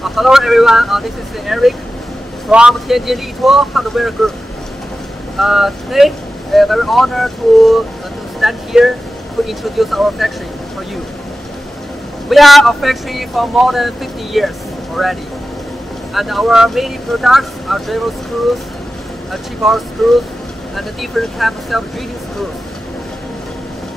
Uh, hello everyone, uh, this is Eric from Tianjin Lituo Hardware Group. Uh, today, I'm very honored to, uh, to stand here to introduce our factory for you. We are a factory for more than 50 years already. And our main products are drywall screws, uh, chipboard screws, and different kind of self-drilling screws.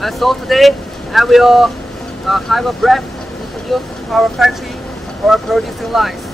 And so today, I will uh, have a brief introduce our factory or producing lines.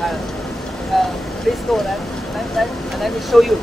And, uh, please go, let, let, let, let me show you.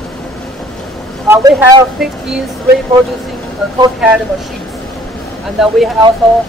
Uh, we have 15 three producing uh, cold head machines. And uh, we also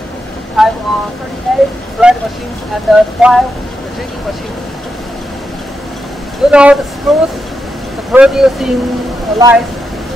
have uh, 38 thread machines and uh, 12 drilling machines. You know the screws, the producing lines,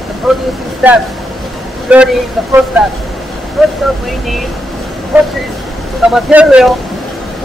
the producing steps. Really, the first step. First step we need purchase the material.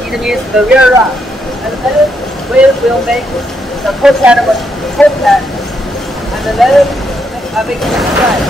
It means the rear rod. And then we will make the cold head. And then make the thread.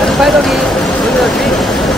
And finally, we will drill.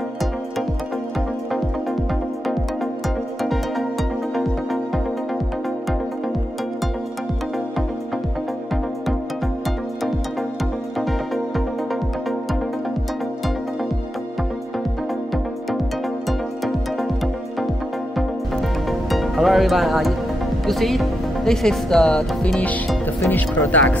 Hello everyone. Uh, you see, this is the, the finish the finished products,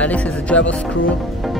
and this is drywall screw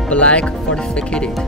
black fortificated,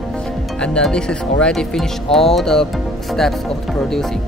and uh, this is already finished all the steps of the producing.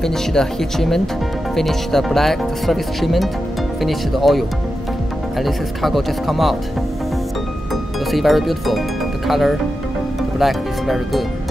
Finished the heat treatment, finished the black the surface treatment, finished the oil, and this is cargo just come out. You see, very beautiful. The color, the black is very good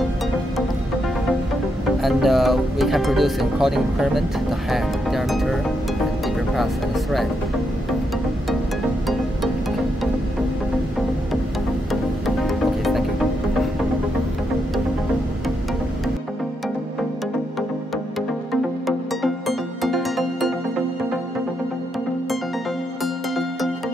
and uh, we can produce according requirement the head, diameter, and different parts and thread.